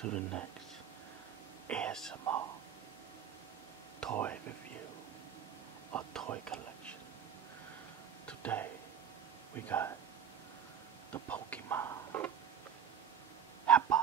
to the next ASMR toy review or toy collection. Today we got the Pokemon Hoopa,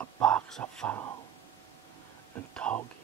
a box I found in Target.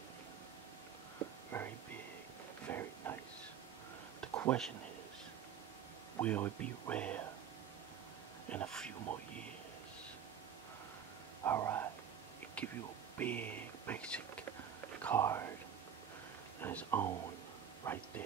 Very big, very nice. The question is, will it be rare in a few more years? Alright, it give you a big basic card and its own right there.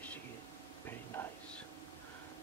You see it? Very nice.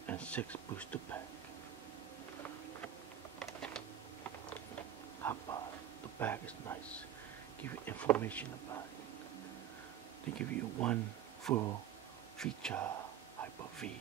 And six booster pack. About the bag is nice. Give you information about it. They give you one full feature Hoopa V,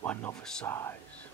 one oversized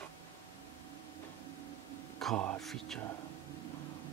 card feature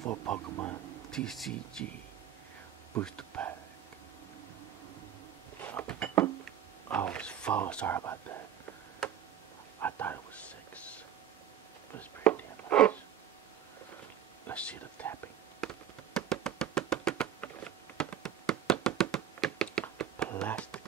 for Pokemon TCG booster pack. Oh, was four. Sorry about that. I thought it was six, but it's pretty damn nice. Let's see the tapping. Plastic,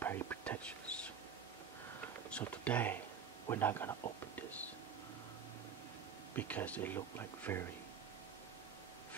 very protections. So today we're not gonna open because it looked like very,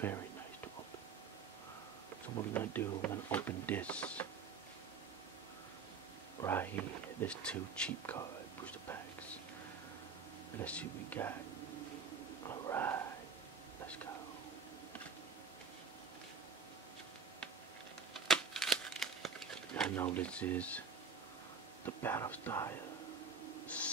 very nice to open. So what we're gonna do, we're gonna open this right here. There's two cheap card booster packs. Let's see what we got. Alright, let's go. I know this is the Battle of Style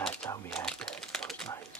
last time we had that? That was nice.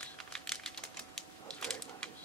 That was very nice.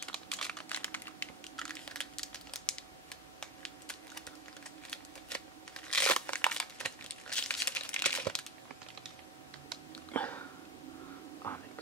Onix.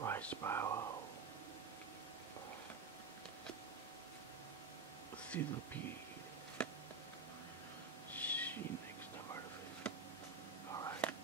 Rice. She makes never heard of it. Alright.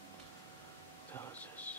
Tell us this.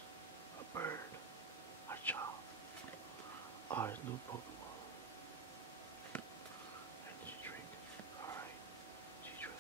A bird. A child. Oh, it's new Pokemon. And she drink. Alright. She drink.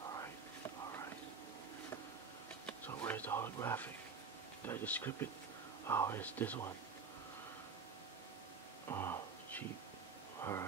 Alright. Alright. So holographic? Did I just script it? Oh, it's this one. Oh, cheap. Alright.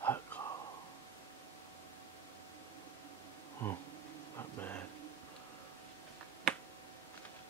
Hot call. Hmm, not bad.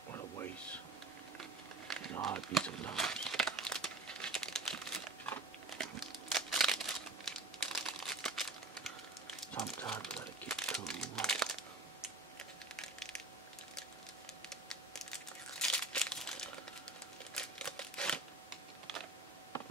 What a waste. How to beat some numbers. Sometimes you gotta get too much.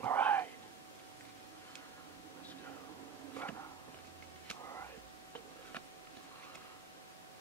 Alright. Let's go. Burn out. Alright.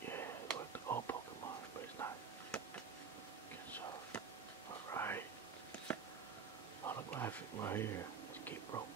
Yeah, it's like the old Pokemon, but it's not. Okay, so. Alright. Holographic right here. Let's keep rope.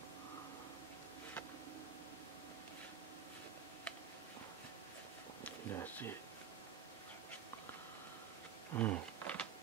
It. Hmm.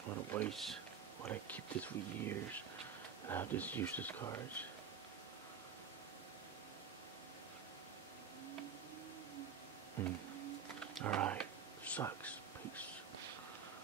What a waste. Why'd I keep this for years? And have this useless cards. Hmm. Alright. Sucks. Peace.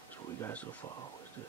That's what we got so far. What's this?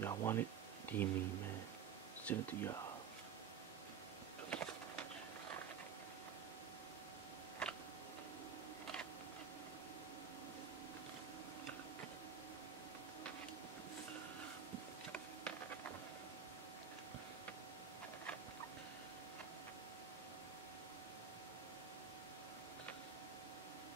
Y'all want it? DM me, man. Send it to y'all.